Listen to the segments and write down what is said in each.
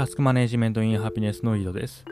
タスクマネジメントインハピネスの井戸です。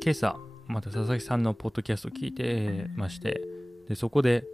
今朝、また佐々木さんのポッドキャストを聞いてまして、でそこで、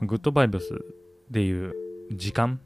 グッドバイブスでいう時間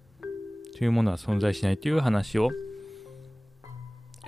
というものは存在しないという話を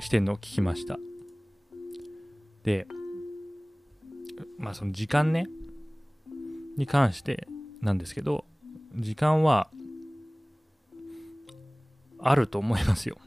してるのを聞きました。で、まあその時間ね、に関してなんですけど、時間はあると思いますよ。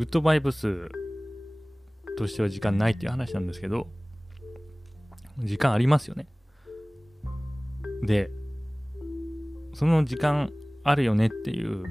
グッドバイブスとしては時間ないっていう話なんですけど、時間ありますよね。で、その時間あるよねっていう、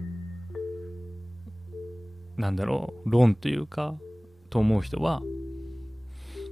なんだろう、論というか、と思う人は、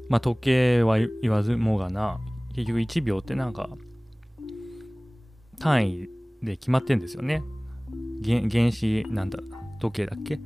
まあ時計は言わずもがな、結局1秒ってなんか、単位で決まってんですよね。原原子なんだ時計だっけ？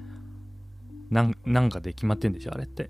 なんなんかで決まってんでしょあれって。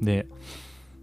で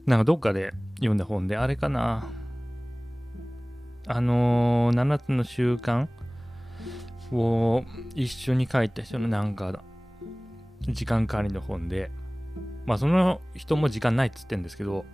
なんかどっかで読んだ本であれかな。あのー、7つの習慣を一緒に書いた人のなんか時間管理の本でまあその人も時間ないっつってんですけど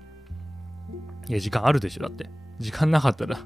いや時間あるでしょだって。時間なかったら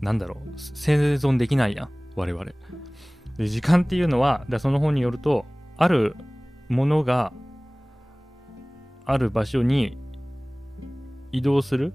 なんだろう生存できないやん我々。で時間っていうのはだその本によるとあるものがある場所に移動する？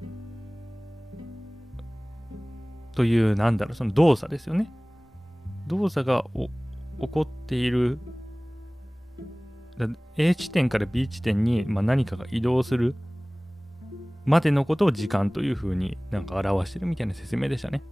というなんだろうその動作ですよね動作が起こっている A 地点から B 地点に、まあ、何かが移動するまでのことを時間というふうになんか表してるみたいな説明でしたね。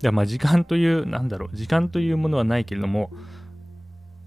でまあ時間という、なんだろう、時間というものはないけれども、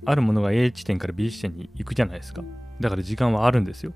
あるものが A 地点から B 地点に行くじゃないですか。だから時間はあるんですよ。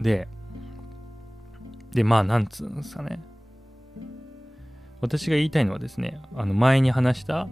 で、で、まあ、なんつうんですかね。私が言いたいのはですね、あの前に話した、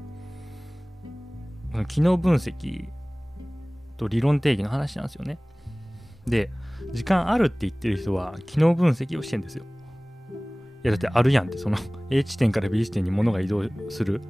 機能分析と理論定義の話なんですよね。で、時間あるって言ってる人は機能分析をしてんですよ。いやだってあるやんってその A 地点から B 地点に物が移動する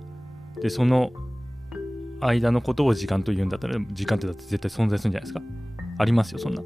でその間のことを時間と言うんだったら時間ってだって絶対存在するんじゃないですか？ありますよそんな。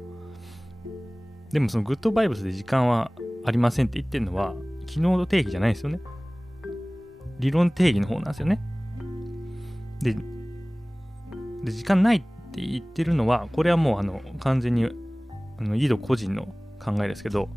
でもそのグッドバイブスで時間はありませんって言ってるのは機能の定義じゃないですよね。理論定義の方なんですよね。でで時間ないって言ってるのはこれはもうあの完全にあの井戸個人の考えですけど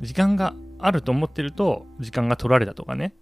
時間があると思ってると時間が取られたとかね。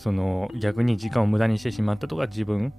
その逆に時間を無駄にしてしまったとか自分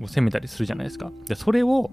を責めたりするじゃないですか。でそれを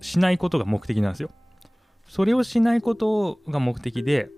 しないことが目的なんですよ。それをしないことが目的で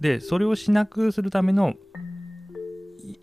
でそれをしなくするための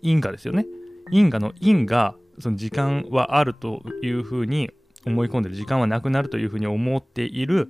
因果ですよね。因果の因がその時間はあるというふうに思い込んでる時間はなくなるというふうに思っている、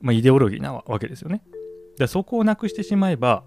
まあ、イデオロギーなわけですよね。でそこをなくしてしまえば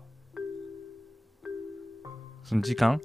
その時間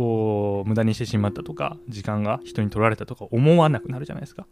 を無駄にしてしまったとか時間が人に取られたとか思わなくなるじゃないですか。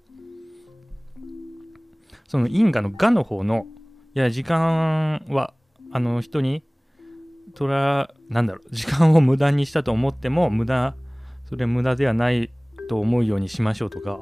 その因果の我の方のいや時間はあの人に取らなんだろう時間を無駄にしたと思っても無駄それ無駄ではないと思うようにしましょうとか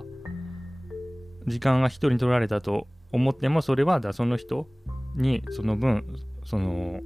時間が人に取られたと思ってもそれはだその人にその分その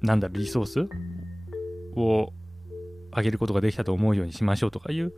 なんだろリソースを上げることができたと思うようにしましょうとかいう、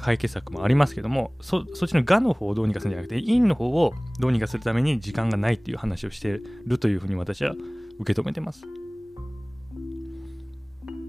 解決策もありますけどもそっちのがの方をどうにかするんじゃなくて陰の方をどうにかするために時間がないっていう話をしてるというふうに私は受け止めてます。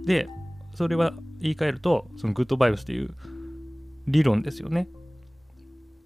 でそれは言い換えるとそのグッドバイブスという理論ですよね。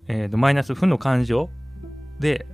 えーと、マイナス負の感情で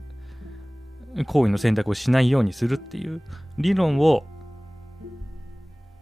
行為の選択をしないようにするっていう理論を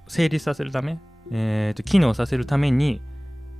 成立させるため、えーと、機能させるために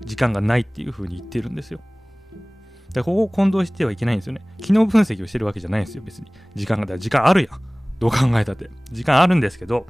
時間がないっていうふうに言ってるんですよ。だからここを混同してはいけないんですよね。機能分析をしてるわけじゃないんですよ、別に。時間が、だ時間あるやん。どう考えたって。時間あるんですけど、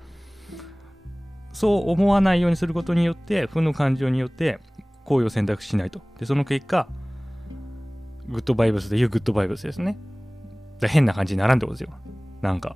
そう思わないようにすることによって、負の感情によって行為を選択しないと。で、その結果、グッドバイブスでいうグッドバイブスですね。で変な感じにならんってことですよ。なんか、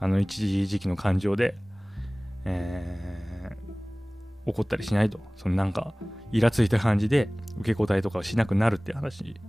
あの一時期の感情で、え怒ったりしないと。そのなんかイラついた感じで受け答えとかをしなくなるって話。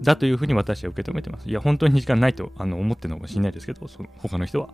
だというふうに私は受け止めてます。いや本当に時間ないとあの思ってるのかもしれないですけどその他の人は。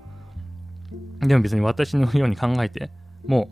でも別に私のように考えても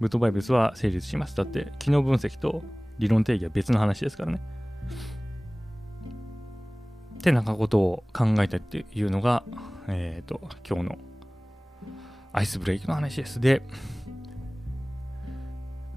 うグッドバイブスは成立します。だって機能分析と理論定義は別の話ですからね。ってなんかことを考えたっていうのがえっ、ー、と今日のアイスブレイクの話です。で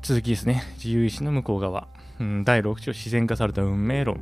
続きですね。自由意志の向こう側。うん、第6章自然化された運命論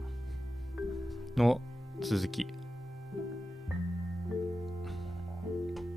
の続き。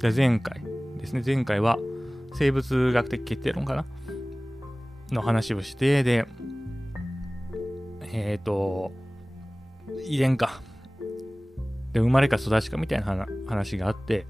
で前回ですね。前回は生物学的決定論かな？の話をして、で、えっ、ー、と、遺伝か。で、生まれか育ちかみたいな話があって、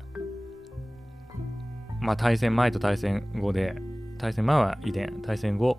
まあ対戦前と対戦後で対戦前は遺伝対戦後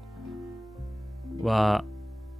は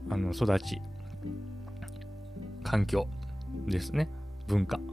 あの育ち環境ですね。文化、ま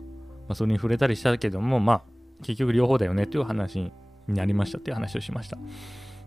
あ、それに触れたりしたけどもまあ結局両方だよねっていう話になりましたっていう話をしました。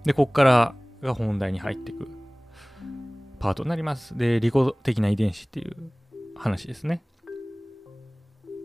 でこっからが本題に入っていくパートになります。で利己的な遺伝子っていう話。ですね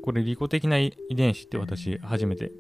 これ利己的な遺伝子って私初めて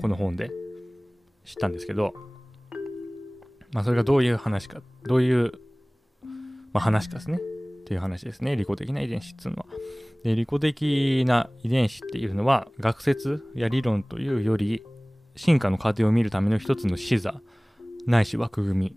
この本で知ったんですけど、まあ、それがどういう話か、どういう、まあ、話かですね。っていう話ですね。利己的な遺伝子っていうのは。で利己的な遺伝子っていうのは、学説や理論というより、進化の過程を見るための一つの視座、ないし枠組み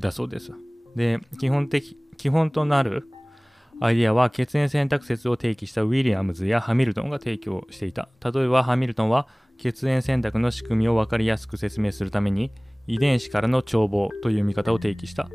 だそうです。で、基本的、基本となるアイデアは血縁選択説を提起したウィリアムズやハミルトンが提供していた。例えばハミルトンは血縁選択の仕組みを分かりやすく説明するために遺伝子からの眺望という見方を提起した。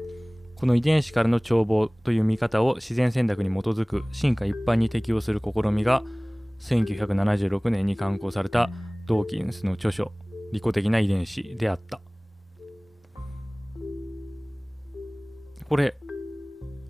この遺伝子からの眺望という見方を自然選択に基づく進化一般に適用する試みが1976年に刊行されたドーキンスの著書「利己的な遺伝子」であった。これ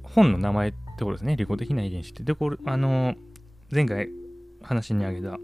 本の名前ってことですね。利己的な遺伝子って。で、これ、あの、前回話に挙げた、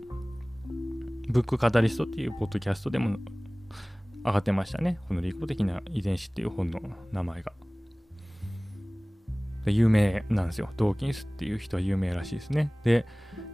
ブックカタリストっていうポッドキャストでも上がってましたね。この利己的な遺伝子っていう本の名前が。で有名なんですよ。ドーキンスっていう人は有名らしいですね。で、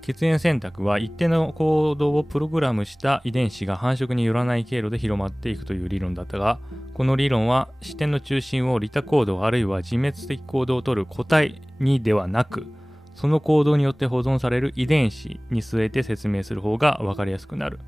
血縁選択は一定の行動をプログラムした遺伝子が繁殖によらない経路で広まっていくという理論だったが、この理論は視点の中心を利他行動あるいは自滅的行動をとる個体にではなく、その行動によって保存される遺伝子に据えて説明する方が分かりやすくなる。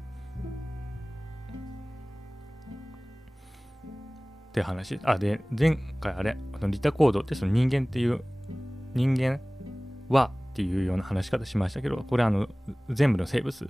って話。あ、で、前回あれ、あの利他行動ってその人間っていう、人間はっていうような話し方しましたけど、これあの、全部の生物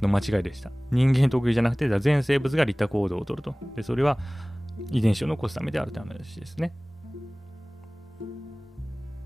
の間違いでした。人間特有じゃなくて、全生物が利他行動をとると。で、それは遺伝子を残すためであるという話ですね。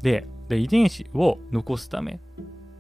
でで、遺伝子を残すため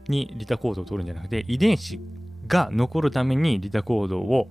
に利他行動を取るんじゃなくて、遺伝子が残るために利他行動を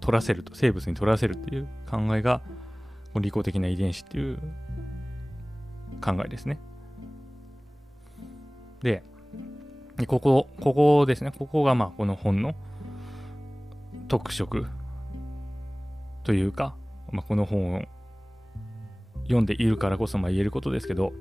取らせると、生物に取らせるっていう考えが、利己的な遺伝子っていう考えですね。で、ここ、ここですね。ここがまあこの本の特色というか、まあ、この本を読んでいるからこそまあ言えることですけど、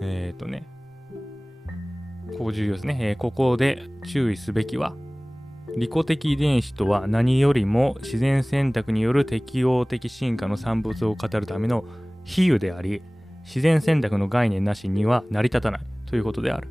えっ、ー、とね、ここ重要ですね、えー、ここで注意すべきは、利己的遺伝子とは何よりも自然選択による適応的進化の産物を語るための比喩であり、自然選択の概念なしには成り立たないということである。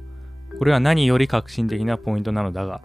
これは何より革新的なポイントなのだが、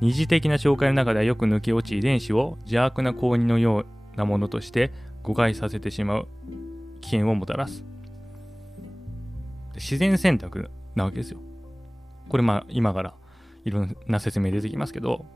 二次的な紹介の中ではよく抜け落ち遺伝子を邪悪な公認のようなものとして誤解させてしまう危険をもたらす。自然選択なわけですよ。これまあ今からいろんな説明出てきますけど、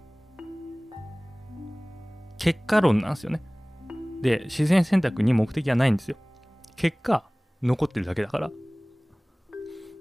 結果論なんですよね。で、自然選択に目的はないんですよ。結果、残ってるだけだから。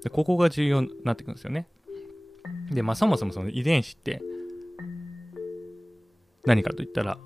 でここが重要になってくるんですよね。で、まあそもそもその遺伝子って何かといったら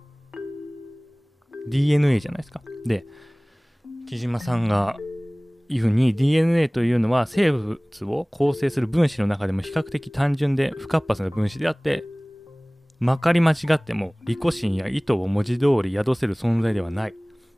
DNA じゃないですか。で、木島さんが言うに DNA というのは生物を構成する分子の中でも比較的単純で不活発な分子であってまかり間違っても利己心や意図を文字通り宿せる存在ではない。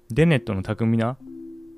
デネットの巧みな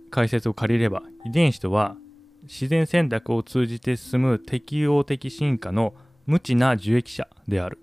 解説を借りれば遺伝子とは自然選択を通じて進む適応的進化の無知な受益者である。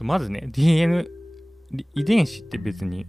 まずね DNA 遺伝子って別に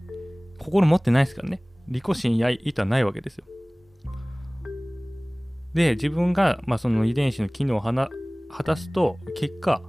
心持ってないですからね。利己心や意図はないわけですよ。で自分が、まあ、その遺伝子の機能を果たすと結果、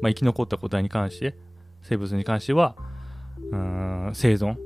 まあ、生き残った個体に関して生物に関してはうん生存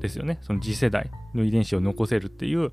ですよね。その次世代の遺伝子を残せるっていう、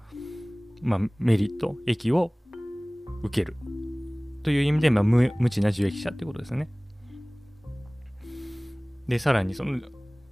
まあ、メリット益を受ける。という意味で、まあ、無無知な受益者ってことですね。でさらにその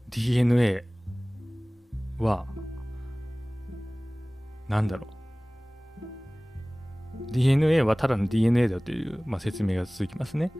DNA は何だろう DNA はただの DNA だという、まあ、説明が続きますね。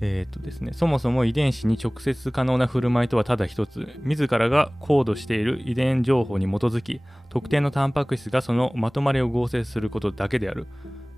えー、っとですね、そもそも遺伝子に直接可能な振る舞いとはただ一つ、自らがコードしている遺伝情報に基づき、特定のタンパク質がそのまとまりを合成することだけである。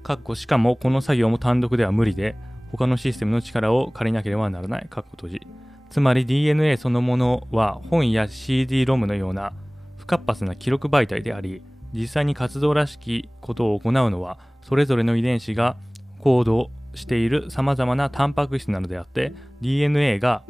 かっこしかもこの作業も単独では無理で、他のシステムの力を借りなければならない。かっこ閉じ。つまり DNA そのものは本や CD-ROM のような不活発な記録媒体であり、実際に活動らしきことを行うのは、それぞれの遺伝子がコードしている様々なタンパク質なのであって DNA が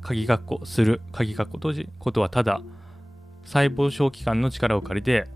鍵括弧する鍵括弧閉じことはただ細胞小器官の力を借りて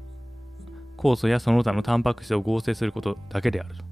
酵素やその他のタンパク質を合成することだけであると。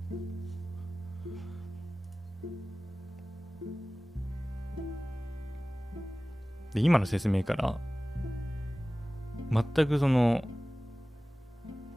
で今の説明から全くその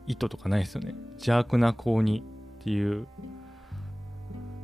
意図とかないですよね邪悪な高にっていう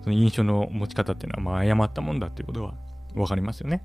その印象の持ち方っていうのはまあ誤ったもんだっていうことが分かりますよね。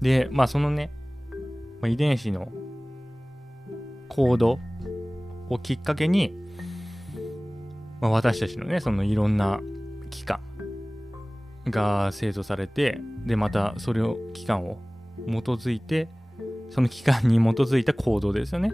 で、まあそのね、まあ、遺伝子のコードをきっかけに、まあ、私たちのね、そのいろんな機関が製造されて、で、またそれを、機関を基づいて、その機関に基づいた行動ですよね。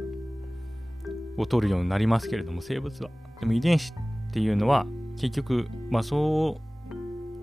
を取るようになりますけれども、生物は。でも遺伝子っていうのは結局、まあ、そ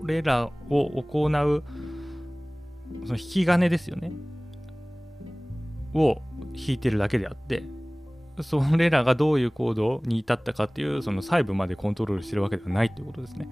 れらを行うその引き金ですよねを引いてるだけであってそれらがどういう行動に至ったかっていうその細部までコントロールしてるわけではないということですね。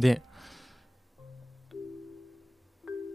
で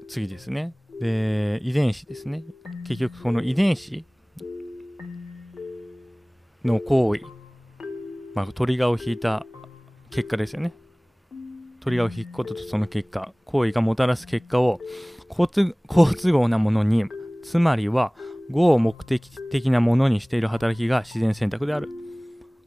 次ですね。で遺伝子ですね。結局この遺伝子の行為、まあ、トリガーを引いた結果ですよね。トリガーを引くこととその結果、行為がもたらす結果を好都合なものに、つまりは合を目的的なものにしている働きが自然選択である。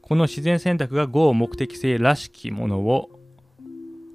この自然選択が合目的性らしきものを、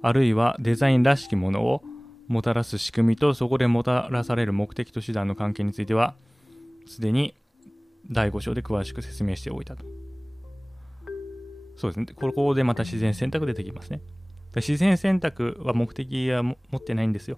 あるいはデザインらしきものをもたらす仕組みとそこでもたらされる目的と手段の関係については、すでに第5章で詳しく説明しておいたと。そうですね。ここでまた自然選択出てきますね。自然選択は目的は持ってないんですよ。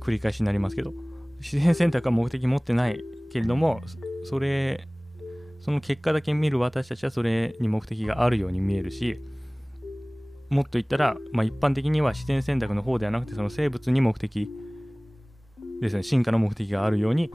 繰り返しになりますけど。自然選択は目的持ってないけれども、それ、その結果だけ見る私たちはそれに目的があるように見えるし、もっと言ったら、まあ、一般的には自然選択の方ではなくて、その生物に目的ですね、進化の目的があるように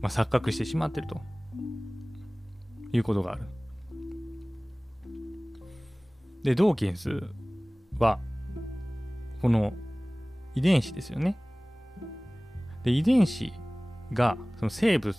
まあ、錯覚してしまっているということがある。で、ドーキンスは、この遺伝子ですよね。で、遺伝子がその生物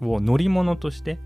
を乗り物として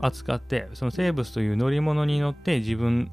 扱って、その生物という乗り物に乗って自分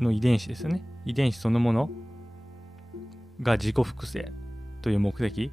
の遺伝子ですよね。遺伝子そのものが自己複製という目的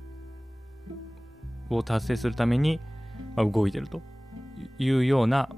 を達成するために、ま、動いてるというような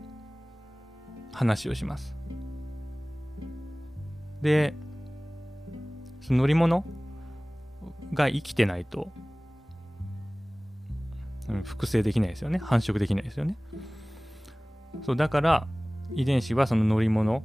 話をします。で、その乗り物が生きてないと、うん、複製できないですよね。繁殖できないですよね。そうだから遺伝子はその乗り物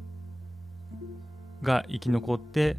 が生き残って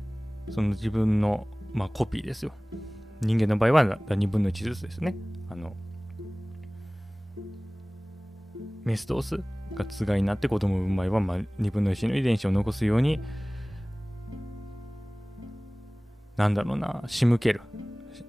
その自分の、まあ、コピーですよ。人間の場合は2分の1ずつですね。あのメスとオスがつがいになって子供を産む場合は、まあ、2分の1の遺伝子を残すようになんだろうな仕向ける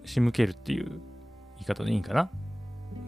仕向けるっていう言い方でいいんかな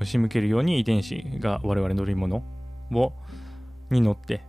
仕向けるように遺伝子が我々乗り物をに乗って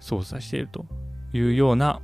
操作しているというような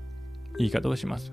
言い方をします。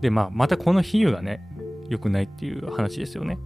で、まあ、またこの比喩がね、良くないっていう話ですよね。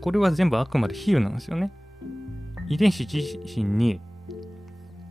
これは全部あくまで比喩なんですよね。遺伝子自身に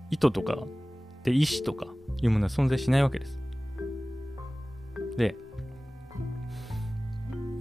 意図とかで意思とかいうものは存在しないわけです。で、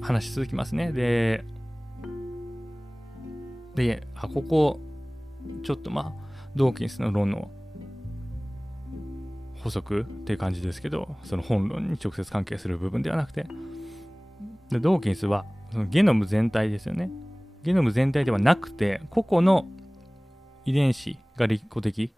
話し続きますね。で、で、あ、ここ、ちょっとまあ、ドーキンスの論の補足っていう感じですけど、その本論に直接関係する部分ではなくて、でドーキンスはそのゲノム全体ですよね。ゲノム全体ではなくて、個々の遺伝子が立個的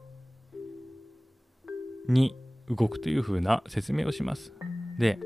に動くというふうな説明をします。で、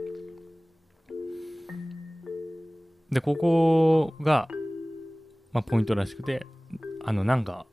で、ここが、まあ、ポイントらしくて、あの、なんか、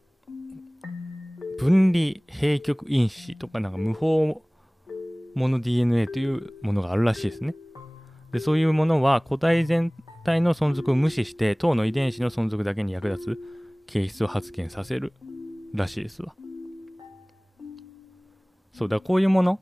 分離閉極因子とかなんか無法モノ DNA というものがあるらしいですね。でそういうものは個体全体の存続を無視して糖の遺伝子の存続だけに役立つ形質を発現させるらしいですわ。そうだこういうもの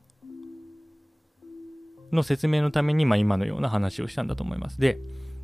の説明のために、まあ、今のような話をしたんだと思います。で、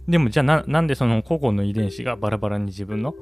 でもじゃあななんでその個々の遺伝子がバラバラに自分の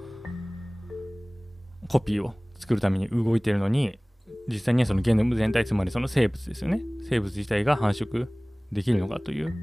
コピーを作るために動いてるのに実際にはそのゲノム全体つまりその生物ですよね。生物自体が繁殖できるのかという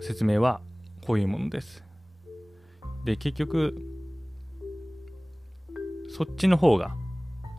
説明はこういうものです。で結局そっちの方が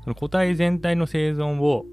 その個体全体の生存を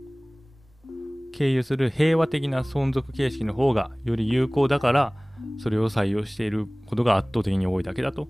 経由する平和的な存続形式の方がより有効だからそれを採用していることが圧倒的に多いだけだと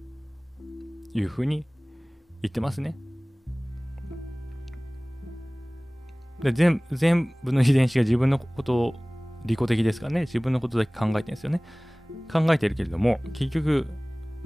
いうふうに言ってますね。で全全部の遺伝子が自分のことを利己的ですからね、自分のことだけ考えてるんですよね。考えてるけれども、結局、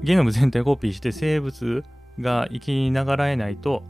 ゲノム全体をコピーして生物が生きながらえないと、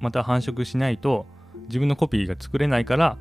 また繁殖しないと、自分のコピーが作れないから、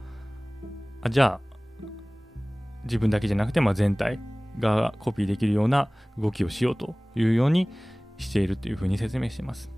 あじゃあ、自分だけじゃなくて、まあ、全体がコピーできるような動きをしようというようにしているというふうに説明しています。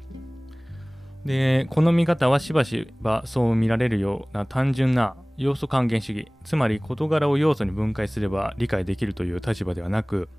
で、この見方はしばしばそう見られるような単純な要素還元主義、つまり事柄を要素に分解すれば理解できるという立場ではなく、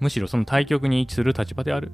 むしろその対極に位置する立場である。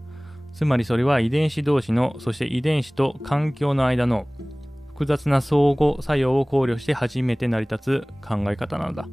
つまりそれは遺伝子同士の、そして遺伝子と環境の間の複雑な相互作用を考慮して初めて成り立つ考え方なのだ。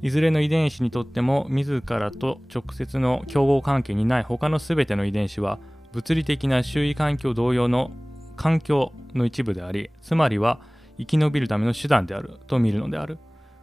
いずれの遺伝子にとっても自らと直接の競合関係にない他の全ての遺伝子は物理的な周囲環境同様の環境の一部でありつまりは生き延びるための手段であると見るのである。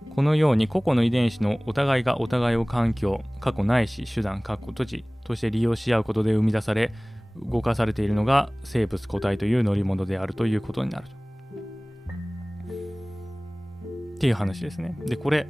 このように個々の遺伝子のお互いがお互いを環境過去ないし手段過去土地として利用し合うことで生み出され動かされているのが生物個体という乗り物であるということになるっていう話ですね。でこれ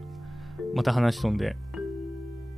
また話飛んで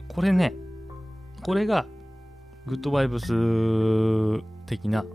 これねこれがグッドバイブス的な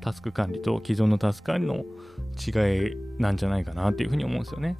タスク管理と既存のタスク管理の違いなんじゃないかなっていうふうに思うんですよね。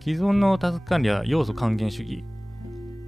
既存のタスク管理は要素還元主義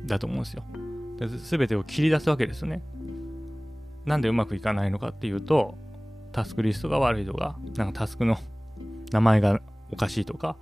だと思うんですよ。全てを切り出すわけですよね。なんでうまくいかないのかっていうと、タスクリストが悪いとか、なんかタスクの名前がおかしいとか、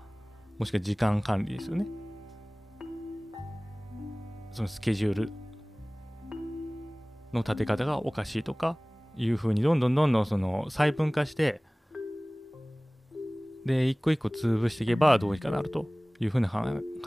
もしくは時間管理ですよね。そのスケジュールの立て方がおかしいとかいうふうにどんどんどんどんその細分化してで一個一個潰していけばどうにかなるというふうな考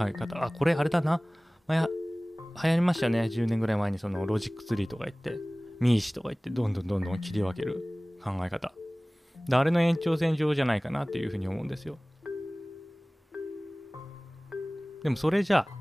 え 方。あこれあれだな、まあ、流行りましたね。10年ぐらい前にそのロジックツリーとか言って MECE とか言ってどんどんどんどん切り分ける考え方。であれの延長線上じゃないかなっていうふうに思うんですよ。でもそれじゃあ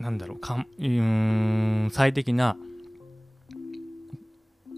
なんだろうかんうん最適な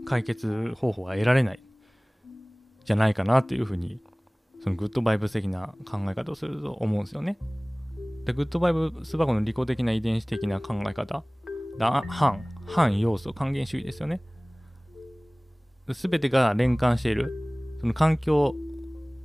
解決方法が得られないじゃないかなっていうふうにそのグッドバイブス的な考え方をすると思うんですよね。でグッドバイブス箱の利己的な遺伝子的な考え方だ反反要素還元主義ですよね。全てが連関している。その環境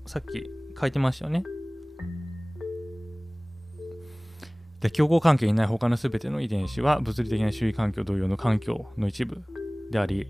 さっき書いてましたよね。で競合関係にない他の全ての遺伝子は物理的な周囲環境同様の環境の一部であり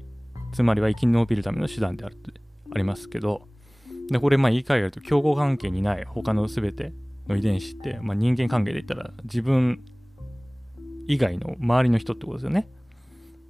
つまりは生き延びるための手段であるとありますけどでこれまあ言い換えると競合関係にない他の全ての遺伝子って、まあ、人間関係で言ったら自分以外の周りの人ってことですよね。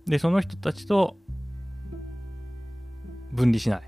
でその人たちと分離しない。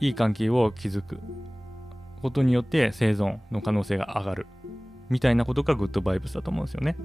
いい関係を築くことによって生存の可能性が上がる。みたいなことがグッドバイブスだと思うんですよね。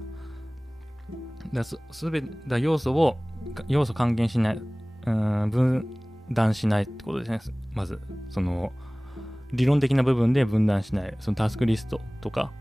だすべて要素を要素還元しないうん分断しないってことですね。まずその理論的な部分で分断しない。そのタスクリストとか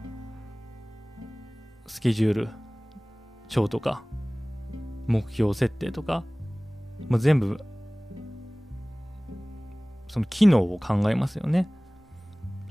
スケジュール帳とか目標設定とか、まあ、全部その機能を考えますよね。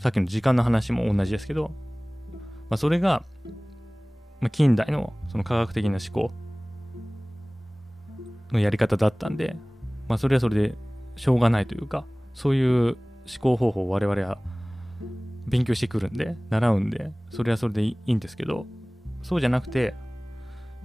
さっきの時間の話も同じですけど、まあ、それが、ま、近代のその科学的な思考のやり方だったんで、まあ、それはそれでしょうがないというかそういう思考方法を我々は勉強してくるんで習うんでそれはそれでいいんですけどそうじゃなくて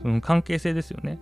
その関係性ですよね。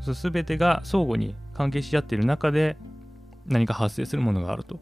全てが相互に関係し合っている中で何か発生するものがあると。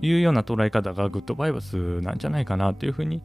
いうような捉え方がグッドバイバスなんじゃないかなというふうに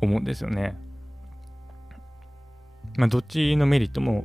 思うんですよね。まあどっちのメリットも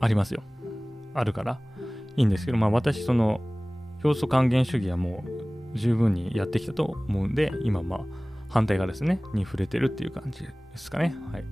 ありますよ。あるからいいんですけど、まあ私その要素還元主義はもう十分にやってきたと思うんで、今まあ反対側ですね、に触れてるっていう感じですかね。はい。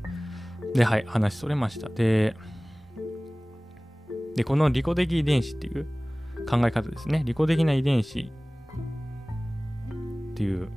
で、はい、話それました。で、でこの利己的遺伝子っていう考え方ですね。利己的な遺伝子っていう、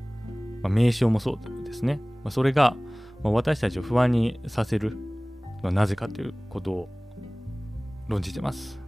まあ、名称もそうですね。まあ、それが、まあ、私たちを不安にさせるのはなぜかということを論じてます。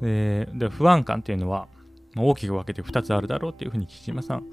でで不安感っていうのは、まあ、大きく分けて2つあるだろうっていうふうに木島さん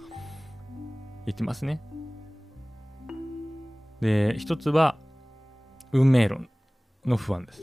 言ってますね。で、1つは運命論の不安です。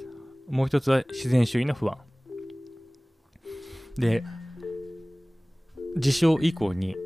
もう1つは自然主義の不安。で、事象以降に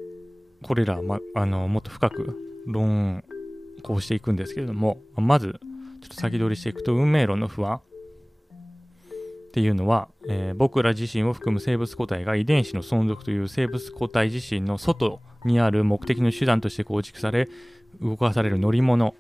これら、ま、あのもっと深く論考していくんですけれども、まずちょっと先取りしていくと運命論の不安っていうのは、えー、僕ら自身を含む生物個体が遺伝子の存続という生物個体自身の外にある目的の手段として構築され動かされる乗り物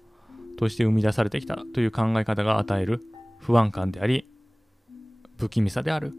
として生み出されてきたという考え方が与える不安感であり不気味さである。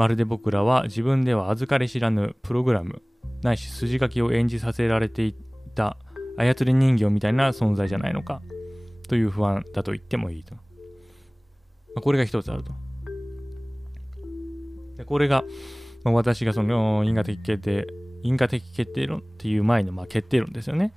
まるで僕らは自分では預かり知らぬプログラムないし筋書きを演じさせられていた操り人形みたいな存在じゃないのかという不安だと言ってもいいと。まこれが一つあると。でこれが、まあ、私がその因果的決定因果的決定論っていう前のまあ決定論ですよね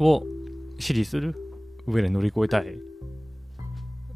を支持する上で乗り越えたい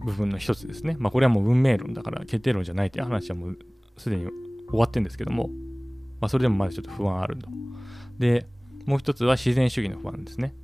部分の一つですね。まあこれはもう運命論だから決定論じゃないっていう話はもうすでに終わってるんですけども、まあそれでもまだちょっと不安あると。で、もう一つは自然主義の不安ですね。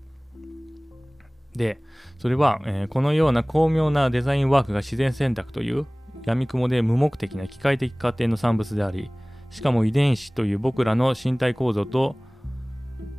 で、それは、えー、このような巧妙なデザインワークが自然選択という闇雲で無目的な機械的過程の産物であり、しかも遺伝子という僕らの身体構造と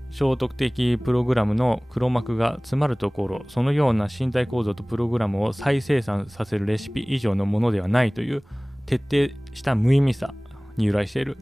聖徳的プログラムの黒幕が詰まるところ、そのような身体構造とプログラムを再生産させるレシピ以上のものではないという徹底した無意味さに由来している。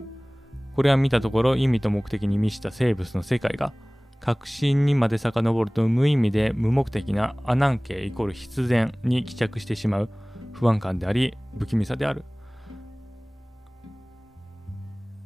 これは見たところ意味と目的に満ちた生物の世界が革新にまで遡ると無意味で無目的なアナンケイコール必然に帰着してしまう不安感であり、不気味さである。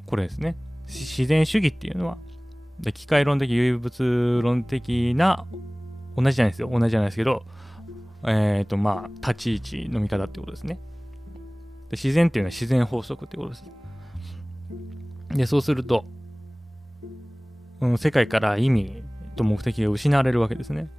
これですね。自然主義っていうのは、で機械論的、唯物論的な、同じじゃないですよ。同じじゃないですけど、えっ、ー、と、まあ、立ち位置の見方ってことですね。で自然っていうのは自然法則ってことです。で、そうすると、うん、世界から意味と目的が失われるわけですね。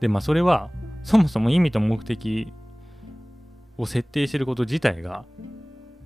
で、まあ、それは、そもそも意味と目的を設定してること自体が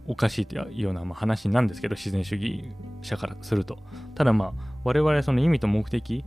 おかしいというようなま話なんですけど自然主義者からすると。ただまあ我々その意味と目的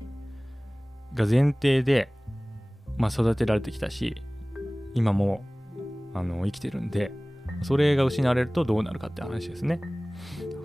が前提でまあ、育てられてきたし今もあの生きてるんでそれが失われるとどうなるかって話ですね。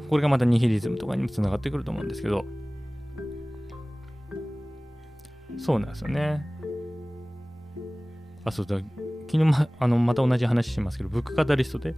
これがまたニヒリズムとかにもつながってくると思うんですけど。そうなんですよね。あそうだ。昨日まあのまた同じ話しますけどブックカタリストで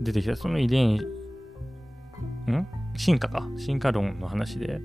出てきたその遺伝ん？進化か？進化論の話で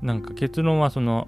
なんか結論はその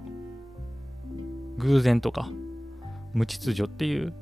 偶然とか無秩序っていう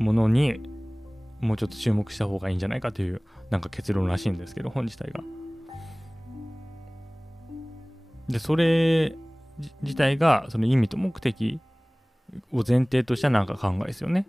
ものにもうちょっと注目した方がいいんじゃないかというなんか結論らしいんですけど本自体が。でそれ自体がその意味と目的を前提としたなんか考えですよね。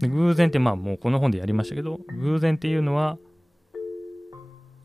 で偶然ってまあもうこの本でやりましたけど偶然っていうのは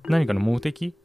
何かの目的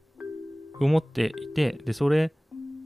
を持っていてでそれ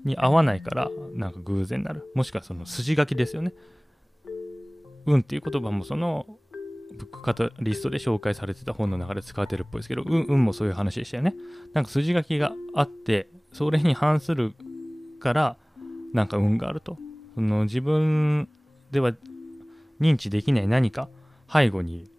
に合わないからなんか偶然になる。もしくはその筋書きですよね。運っていう言葉もそのブックカタリストで紹介されてた本の中で使われてるっぽいですけど運運もそういう話でしたよね。なんか筋書きがあってそれに反するからなんか運があると。その自分では認知できない何か背後に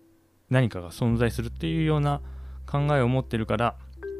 何かが存在するっていうような考えを持ってるから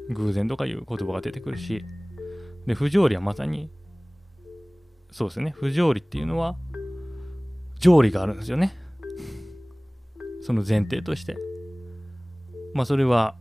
偶然とかいう言葉が出てくるし。で不条理はまさにそうですね。不条理っていうのは条理があるんですよね。その前提として。まあそれは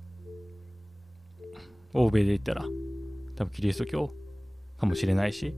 欧米で言ったら多分キリスト教かもしれないし。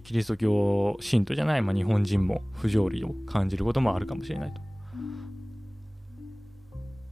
キリスト教信徒じゃない、まあ、日本人も不条理を感じることもあるかもしれないと。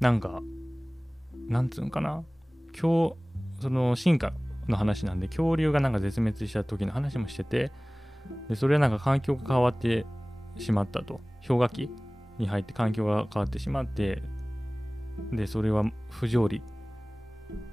なんかなんつうんかな。今日その進化の話なんで恐竜がなんか絶滅した時の話もしててでそれはなんか環境が変わってしまったと。氷河期に入って環境が変わってしまってでそれは不条理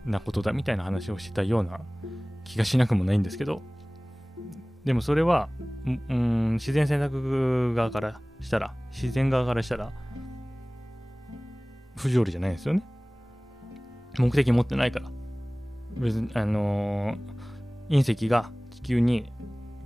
なことだみたいな話をしてたような気がしなくもないんですけど。でもそれはうん自然選択側からしたら自然側からしたら不条理じゃないですよね。目的持ってないから。別にあのー、隕石が地球に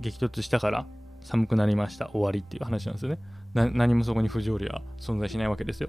激突したから寒くなりました終わりっていう話なんですよね。何もそこに不条理は存在しないわけですよ。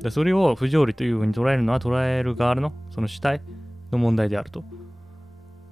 でそれを不条理というふうに捉えるのは捉える側のその主体の問題であると。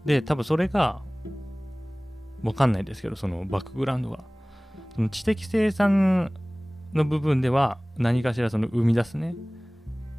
で多分それがわかんないですけどそのバックグラウンドが。その知的生産の部分では何かしらその生み出すね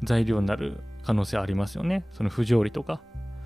材料になる可能性ありますよね。その不条理とか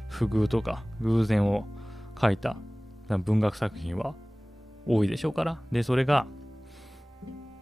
不遇とか偶然を書いた文学作品は多いでしょうから。でそれが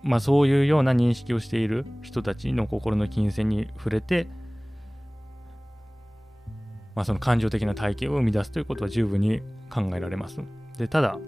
まあそういうような認識をしている人たちの心の金銭に触れてまあその感情的な体験を生み出すということは十分に考えられます。でただ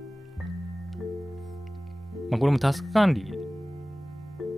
まあこれもタスク管理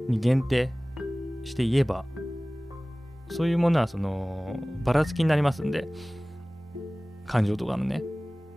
に限定して言えばそういうものはそのばらつきになりますんで感情とかのね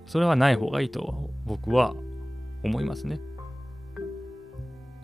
それはない方がいいと僕は思いますね。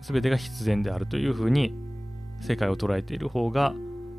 全てが必然であるというふうに世界を捉えている方が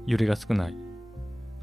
揺れが少ない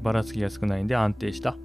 ばらつきが少ないんで安定した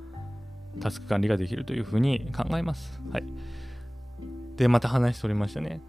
タスク管理ができるというふうに考えます。はい。でまた話それましたね。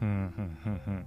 ふんふんふんふん。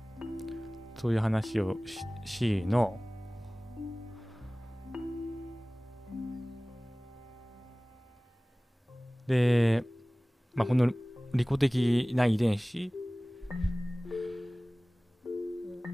そういう話をしの。で、まあ、この利己的な遺伝子。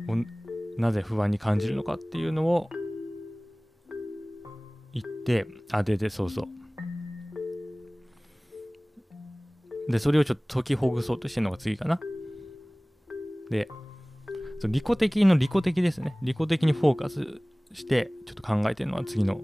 をなぜ不安に感じるのかっていうのを言ってあででそうそうでそれをちょっと解きほぐそうとしてるのが次かな。で利己的の利己的ですね。利己的にフォーカスしてちょっと考えてるのは次の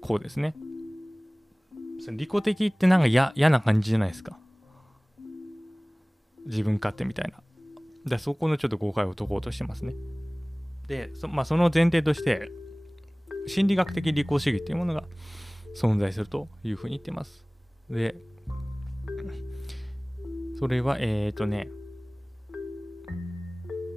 項ですね。利己的ってなんか嫌な感じじゃないですか。自分勝手みたいな。でそこのちょっと誤解を解こうとしてますね。でそ,、まあ、その前提として心理学的利己主義っていうものが存在するというふうに言ってます。でそれはえっ、ー、とね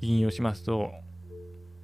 引用しますと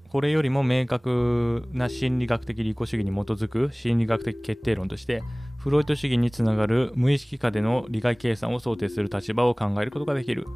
これよりも明確な心理学的利己主義に基づく心理学的決定論としてフロイト主義につながる無意識下での利害計算を想定する立場を考えることができる。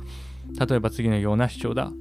例えば次のような主張だ。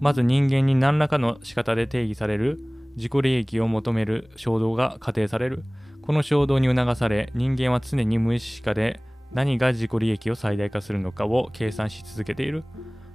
まず人間に何らかの仕方で定義される自己利益を求める衝動が仮定される。この衝動に促され人間は常に無意識下で何が自己利益を最大化するのかを計算し続けている。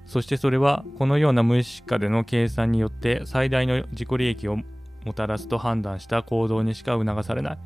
そしてそれはこのような無意識下での計算によって最大の自己利益をもたらすと判断した行動にしか促されない。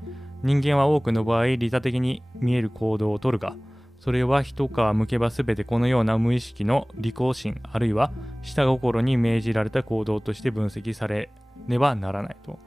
人間は多くの場合利他的に見える行動をとるがそれは一皮むけば全てこのような無意識の利己心あるいは下心に命じられた行動として分析されねばならないと。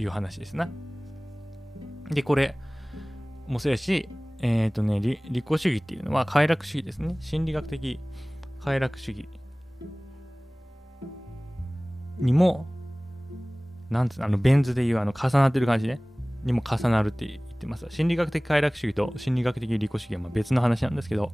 いう話ですな。で、これもそうやし、えっ、ー、とね、利己主義っていうのは快楽主義ですね。心理学的快楽主義にも、なんつうの、あの、ベン図でいうあの重なってる感じね。にも重なるって言ってます。心理学的快楽主義と心理学的利己主義はま別の話なんですけど、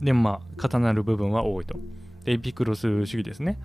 でもまあ、重なる部分は多いと。で、エピクロス主義ですね。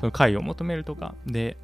その解を求めるとか。で、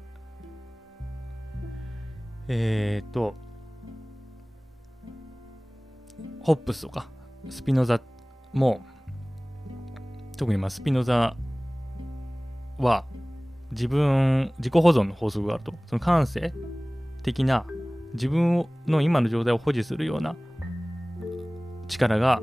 えっ、ー、と、ホップスとか、スピノザも、特にまスピノザは、自分、自己保存の法則があると。その感性的な自分の今の状態を保持するような力が、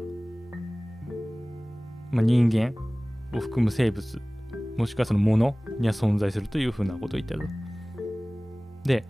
まあ、人間を含む生物もしくはそのものには存在するというふうなことを言ってると。で、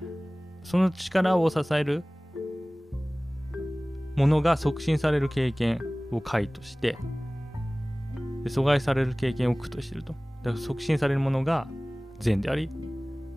その力を支えるものが促進される経験を解としてで阻害される経験を苦としていると。だから促進されるものが善であり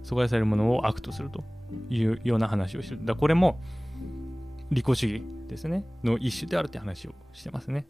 阻害されるものを悪とするというような話をしてる。だこれも利己主義ですね。の一種であるって話をしてますね。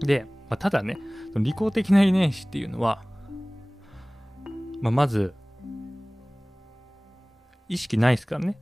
で、まあ、ただね利己的な遺伝子っていうのは、まあ、まず意識ないですからね。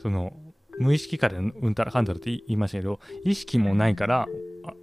その無意識下でうんたらかんだらって言いましたけど意識もないから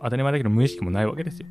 当たり前だけど無意識もないわけですよ。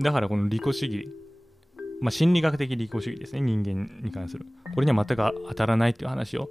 だからこの利己主義まあ心理学的利己主義ですね人間に関する。これには全く当たらないっていう話を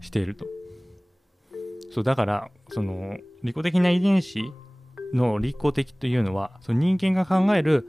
していると。そうだからその利己的な遺伝子の利己的というのはその人間が考える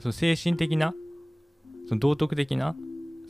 その精神的なその道徳的な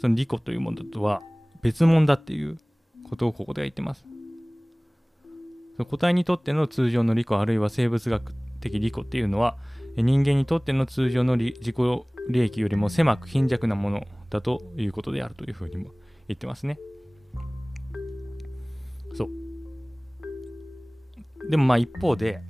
その利己というものとは別物だっていうことをここでは言ってます。個体にとっての通常の利己あるいは生物学的利己っていうのは人間にとっての通常の自己利益よりも狭く貧弱なものだということであるというふうにも言ってますね。そう。でもまあ一方で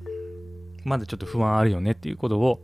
まだちょっと不安あるよねっていうことを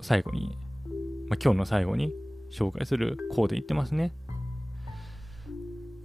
最後に、まあ、今日の最後に紹介する項で言ってますね。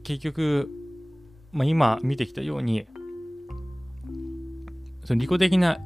結局、まあ、今見てきたようにその利己的な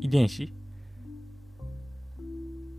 遺伝子っ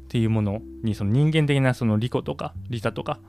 ていうものにその人間的なその利己とか利他とか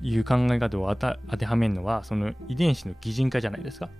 いう考え方を当てはめるのはその遺伝子の擬人化じゃないですか。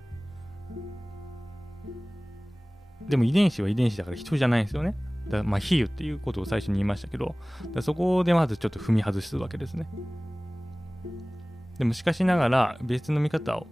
でも遺伝子は遺伝子だから人じゃないんですよね。だまあ比喩っていうことを最初に言いましたけど、そこでまずちょっと踏み外すわけですね。でもしかしながら別の見方を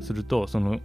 すると、その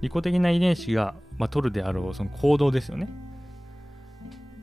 利己的な遺伝子が、まあ、取るであろうその行動ですよね。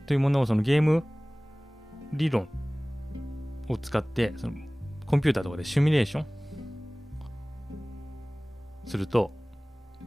というものをそのゲーム理論を使ってそのコンピューターとかでシミュレーションすると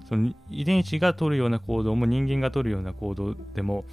その遺伝子が取るような行動も人間が取るような行動でも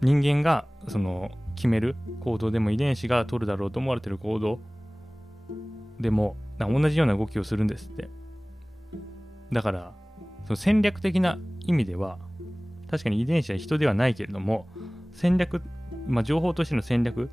人間がその決める行動でも遺伝子が取るだろうと思われてる行動でも同じような動きをするんですって。だからその戦略的な意味では確かに遺伝子は人ではないけれども戦略、まあ、情報としての戦略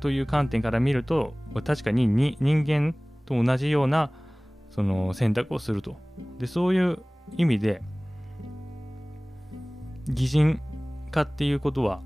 という観点から見ると確かに人間と同じようなその選択をすると。でそういう意味で擬人化っていうことは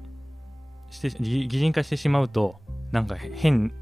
して擬人化してしまうとなんか変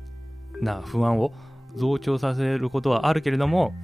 な不安を増長させることはあるけれども、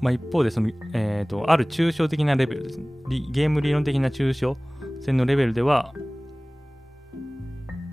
まあ、一方でその、えーと、ある抽象的なレベルですねゲーム理論的な抽象戦のレベルでは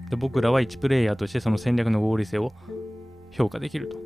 で僕らは1プレイヤーとしてその戦略の合理性を評価できると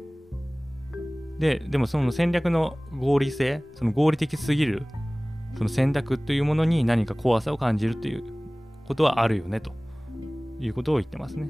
ででもその戦略の合理性その合理的すぎるその選択というものに何か怖さを感じるということはあるよねということを言ってますね。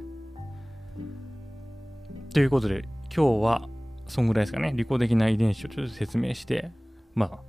ということで今日はそんぐらいですかね。利己的な遺伝子をちょっと説明してまあ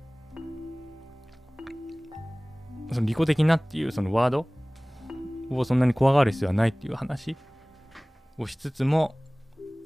その利己的なっていうそのワードをそんなに怖がる必要はないっていう話をしつつも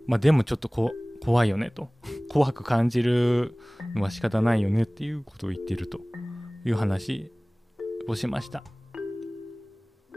まあでもちょっとこ怖いよねと。怖く感じるのは仕方ないよねっていうことを言ってるという話をしました。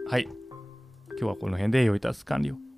はい。今日はこの辺で良いタス完了